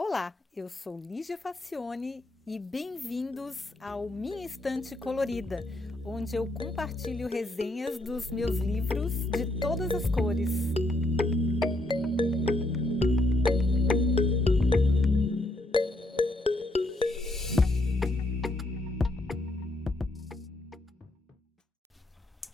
Olá, eu sou Lígia Facione e bem-vindos ao Minha Estante Colorida, onde eu compartilho resenhas dos meus livros de todas as cores.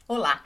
Olá!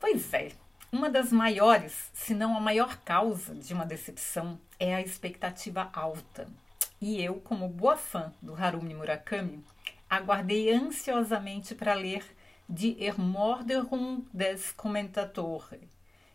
Pois é, uma das maiores, se não a maior causa de uma decepção é a expectativa alta. E eu, como boa fã do Harumi Murakami, aguardei ansiosamente para ler Die Ermorderung des Kommentatore,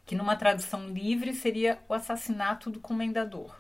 que numa tradução livre seria O Assassinato do Comendador.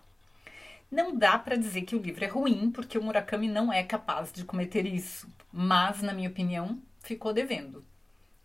Não dá para dizer que o livro é ruim, porque o Murakami não é capaz de cometer isso, mas, na minha opinião, ficou devendo.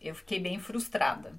Eu fiquei bem frustrada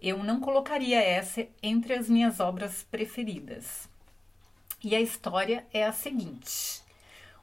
eu não colocaria essa entre as minhas obras preferidas. E a história é a seguinte: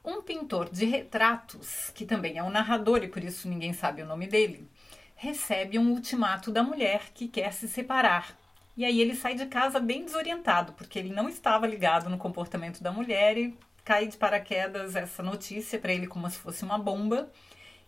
um pintor de retratos, que também é um narrador e por isso ninguém sabe o nome dele, recebe um ultimato da mulher que quer se separar. E aí ele sai de casa bem desorientado, porque ele não estava ligado no comportamento da mulher e cai de paraquedas essa notícia para ele como se fosse uma bomba.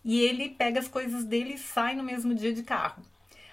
E ele pega as coisas dele e sai no mesmo dia de carro.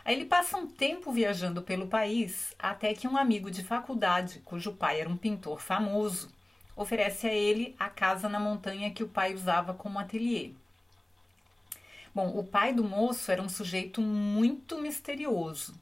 Aí ele passa um tempo viajando pelo país até que um amigo de faculdade, cujo pai era um pintor famoso, oferece a ele a casa na montanha que o pai usava como ateliê. Bom, o pai do moço era um sujeito muito misterioso.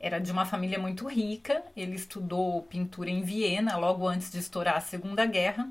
Era de uma família muito rica, ele estudou pintura em Viena logo antes de estourar a Segunda Guerra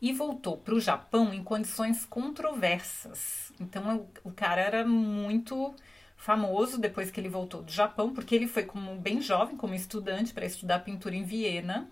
e voltou para o Japão em condições controversas. Então o cara era muito famoso depois que ele voltou do Japão, porque ele foi como bem jovem, como estudante, para estudar pintura em Viena.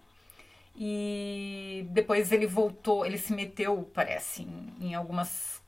E depois ele voltou, ele se meteu, parece, em, em algumas,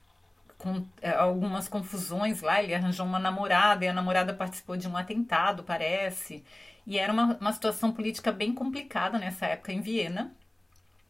com, é, algumas confusões lá. Ele arranjou uma namorada e a namorada participou de um atentado, parece. E era uma, uma situação política bem complicada nessa época em Viena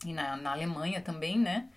e na, na Alemanha também, né?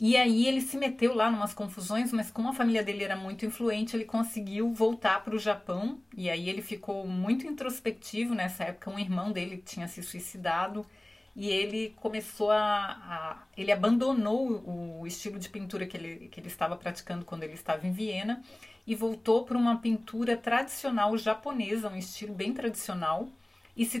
E aí ele se meteu lá numas confusões, mas como a família dele era muito influente, ele conseguiu voltar para o Japão. E aí ele ficou muito introspectivo nessa época. Um irmão dele tinha se suicidado e ele começou a, a, ele abandonou o estilo de pintura que ele, que ele estava praticando quando ele estava em Viena e voltou para uma pintura tradicional japonesa, um estilo bem tradicional, e se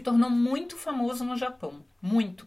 tornou muito famoso no Japão, muito.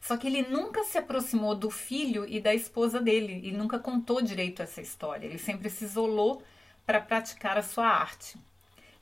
Só que ele nunca se aproximou do filho e da esposa dele e nunca contou direito essa história. Ele sempre se isolou para praticar a sua arte.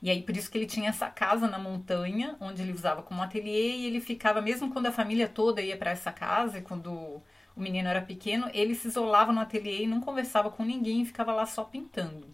E aí por isso que ele tinha essa casa na montanha, onde ele usava como ateliê e ele ficava mesmo quando a família toda ia para essa casa e quando o menino era pequeno, ele se isolava no ateliê e não conversava com ninguém e ficava lá só pintando.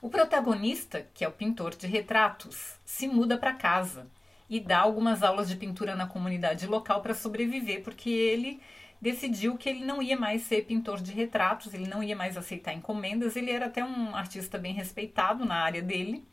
O protagonista, que é o pintor de retratos, se muda para casa e dá algumas aulas de pintura na comunidade local para sobreviver, porque ele decidiu que ele não ia mais ser pintor de retratos, ele não ia mais aceitar encomendas, ele era até um artista bem respeitado na área dele.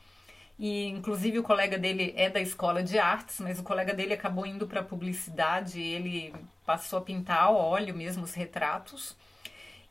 E inclusive o colega dele é da escola de artes, mas o colega dele acabou indo para publicidade, ele passou a pintar a óleo mesmo os retratos.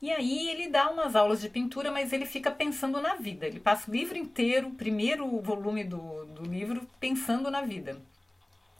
E aí ele dá umas aulas de pintura, mas ele fica pensando na vida. Ele passa o livro inteiro, o primeiro volume do, do livro, pensando na vida.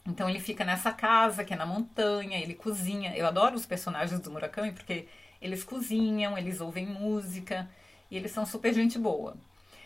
Então ele fica nessa casa que é na montanha, ele cozinha. Eu adoro os personagens do Murakami porque eles cozinham, eles ouvem música e eles são super gente boa.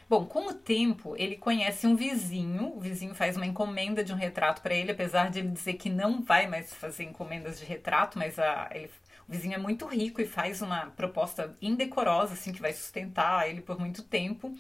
Bom, com o tempo ele conhece um vizinho, o vizinho faz uma encomenda de um retrato para ele, apesar de ele dizer que não vai mais fazer encomendas de retrato, mas a, ele, o vizinho é muito rico e faz uma proposta indecorosa, assim, que vai sustentar ele por muito tempo.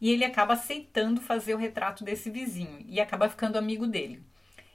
E ele acaba aceitando fazer o retrato desse vizinho e acaba ficando amigo dele.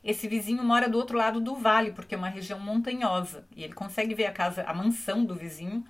Esse vizinho mora do outro lado do vale, porque é uma região montanhosa, e ele consegue ver a casa, a mansão do vizinho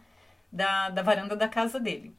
da, da varanda da casa dele.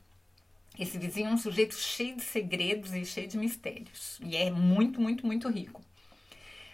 Esse vizinho é um sujeito cheio de segredos e cheio de mistérios, e é muito, muito, muito rico.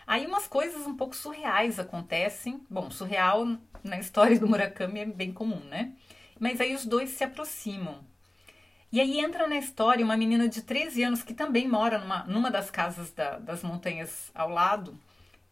Aí umas coisas um pouco surreais acontecem. Bom, surreal na história do Murakami é bem comum, né? Mas aí os dois se aproximam. E aí entra na história uma menina de 13 anos que também mora numa, numa das casas da, das montanhas ao lado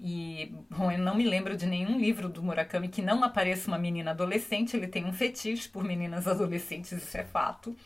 e, bom, eu não me lembro de nenhum livro do Murakami que não apareça uma menina adolescente. Ele tem um fetiche por meninas adolescentes, isso é fato.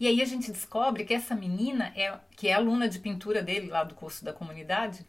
E aí a gente descobre que essa menina, é, que é aluna de pintura dele, lá do curso da comunidade,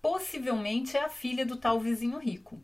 possivelmente é a filha do tal vizinho rico.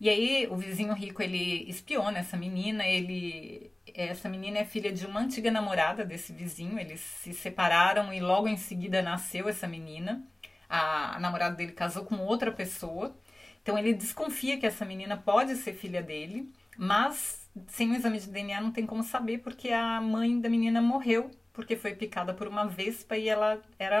E aí o vizinho rico ele espiona essa menina, ele essa menina é filha de uma antiga namorada desse vizinho, eles se separaram e logo em seguida nasceu essa menina. A, namorada dele casou com outra pessoa. Então ele desconfia que essa menina pode ser filha dele, mas sem o exame de DNA não tem como saber porque a mãe da menina morreu porque foi picada por uma vespa e ela era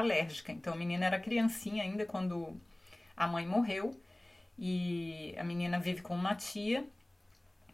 alérgica. Então a menina era criancinha ainda quando a mãe morreu e a menina vive com uma tia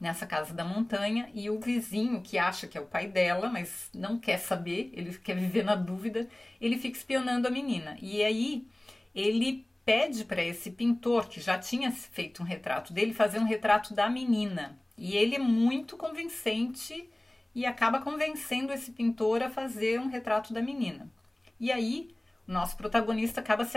nessa casa da montanha e o vizinho que acha que é o pai dela, mas não quer saber, ele quer viver na dúvida, ele fica espionando a menina. E aí ele pede para esse pintor que já tinha feito um retrato dele fazer um retrato da menina. E ele é muito convincente e acaba convencendo esse pintor a fazer um retrato da menina. E aí o nosso protagonista acaba se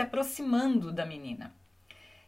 aproximando da menina.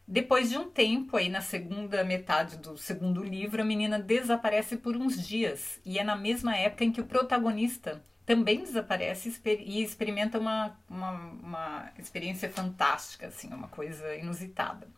Depois de um tempo, aí na segunda metade do segundo livro, a menina desaparece por uns dias. E é na mesma época em que o protagonista também desaparece e experimenta uma, uma, uma experiência fantástica, assim, uma coisa inusitada.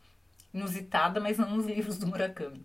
Inusitada, mas não nos livros do Murakami.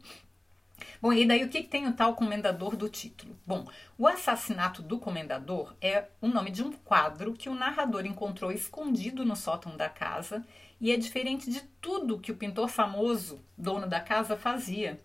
Bom, e daí o que, que tem o tal comendador do título? Bom, o assassinato do comendador é o nome de um quadro que o narrador encontrou escondido no sótão da casa e é diferente de tudo que o pintor famoso, dono da casa, fazia.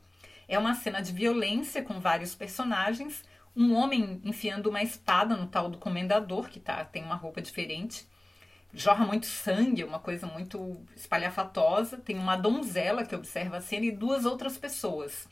É uma cena de violência com vários personagens, um homem enfiando uma espada no tal do comendador, que tá, tem uma roupa diferente, jorra muito sangue, uma coisa muito espalhafatosa. Tem uma donzela que observa a cena e duas outras pessoas.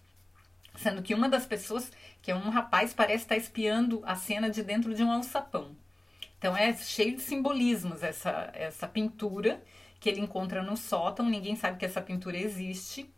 Sendo que uma das pessoas, que é um rapaz, parece estar espiando a cena de dentro de um alçapão. Então é cheio de simbolismos essa, essa pintura que ele encontra no sótão, ninguém sabe que essa pintura existe.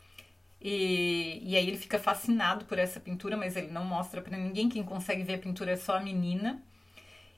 E, e aí ele fica fascinado por essa pintura, mas ele não mostra para ninguém. Quem consegue ver a pintura é só a menina.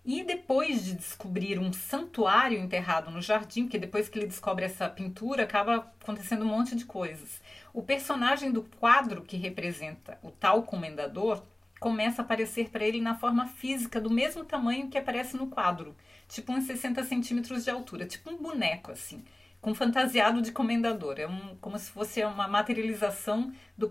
E depois de descobrir um santuário enterrado no jardim, porque depois que ele descobre essa pintura, acaba acontecendo um monte de coisas. O personagem do quadro que representa o tal comendador começa a aparecer para ele na forma física do mesmo tamanho que aparece no quadro tipo uns 60 centímetros de altura, tipo um boneco assim, com fantasiado de comendador. É um, como se fosse uma materialização do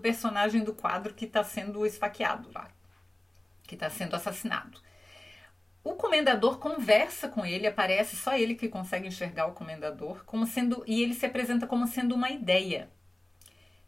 personagem do quadro que está sendo esfaqueado lá, que está sendo assassinado. O comendador conversa com ele, aparece só ele que consegue enxergar o comendador, como sendo e ele se apresenta como sendo uma ideia.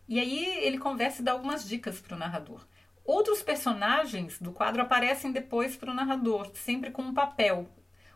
E aí ele conversa e dá algumas dicas para o narrador. Outros personagens do quadro aparecem depois para o narrador, sempre com um papel.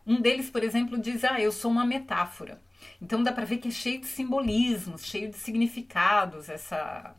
Um deles, por exemplo, diz: Ah, eu sou uma metáfora. Então dá para ver que é cheio de simbolismos, cheio de significados essa,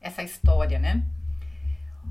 essa história, né?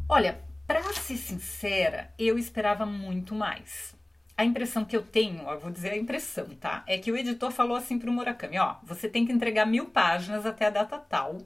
Olha, para ser sincera, eu esperava muito mais. A impressão que eu tenho, eu vou dizer a impressão, tá? É que o editor falou assim para o Murakami: ó, você tem que entregar mil páginas até a data tal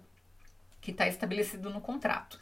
que está estabelecido no contrato.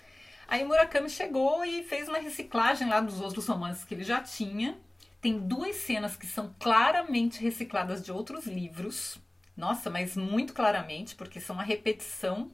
Aí o Murakami chegou e fez uma reciclagem lá dos outros romances que ele já tinha tem duas cenas que são claramente recicladas de outros livros. Nossa, mas muito claramente, porque são a repetição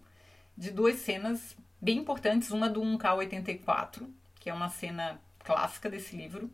de duas cenas bem importantes, uma do 1K84, que é uma cena clássica desse livro,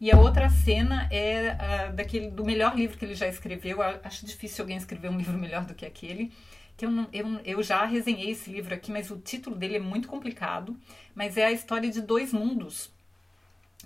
e a outra cena é uh, daquele do melhor livro que ele já escreveu. Eu acho difícil alguém escrever um livro melhor do que aquele. Que eu, não, eu, eu já resenhei esse livro aqui, mas o título dele é muito complicado. Mas é a história de dois mundos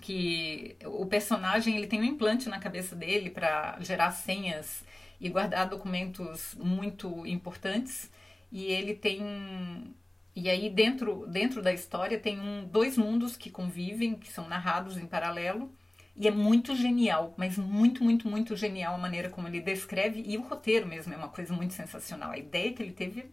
que o personagem ele tem um implante na cabeça dele para gerar senhas e guardar documentos muito importantes e ele tem e aí dentro dentro da história tem um, dois mundos que convivem que são narrados em paralelo. E é muito genial mas muito muito muito genial a maneira como ele descreve. E o roteiro mesmo é uma coisa muito sensacional. A ideia que ele teve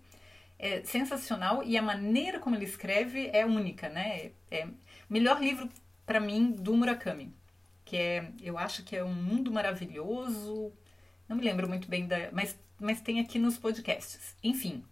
é sensacional e a maneira como ele escreve é única né? É, é melhor livro para mim, do Murakami, que é, eu acho que é um mundo maravilhoso, não me lembro muito bem da, mas, mas tem aqui nos podcasts. Enfim,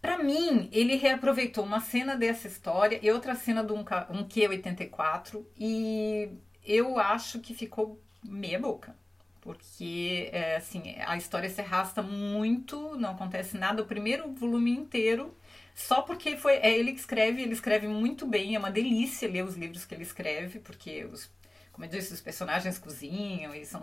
para mim, ele reaproveitou uma cena dessa história e outra cena do um, um Q84 e eu acho que ficou meia boca. Porque, é, assim, a história se arrasta muito, não acontece nada. O primeiro volume inteiro só porque foi é ele que escreve, ele escreve muito bem, é uma delícia ler os livros que ele escreve, porque os, como eu disse, os personagens cozinham e são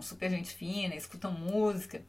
super gente fina, escutam música.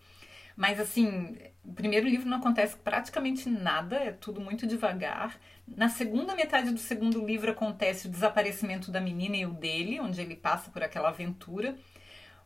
Mas assim, o primeiro livro não acontece praticamente nada, é tudo muito devagar. Na segunda metade do segundo livro acontece o desaparecimento da menina e o dele, onde ele passa por aquela aventura.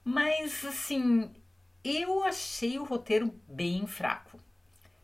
Mas assim, eu achei o roteiro bem fraco.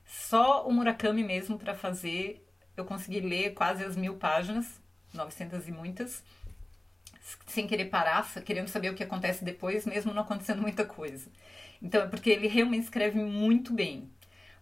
Só o Murakami mesmo para fazer, eu consegui ler quase as mil páginas, 900 e muitas, sem querer parar, querendo saber o que acontece depois, mesmo não acontecendo muita coisa. Então é porque ele realmente escreve muito bem.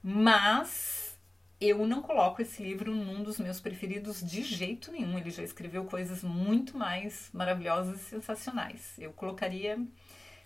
Mas eu não coloco esse livro num dos meus preferidos de jeito nenhum. Ele já escreveu coisas muito mais maravilhosas e sensacionais. Eu colocaria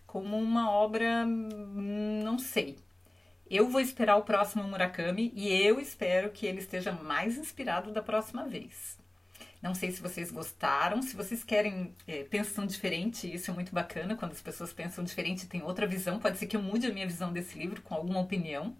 como uma obra, não sei. Eu vou esperar o próximo Murakami e eu espero que ele esteja mais inspirado da próxima vez. Não sei se vocês gostaram, se vocês querem, é, pensam diferente, isso é muito bacana, quando as pessoas pensam diferente tem outra visão, pode ser que eu mude a minha visão desse livro com alguma opinião.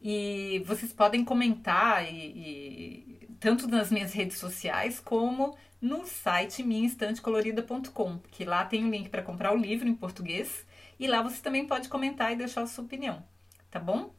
E vocês podem comentar e, e, tanto nas minhas redes sociais como no site minhainstantecolorida.com, que lá tem o um link para comprar o livro em português e lá você também pode comentar e deixar a sua opinião, tá bom?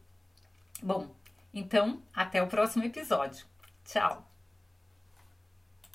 Bom, então até o próximo episódio. Tchau!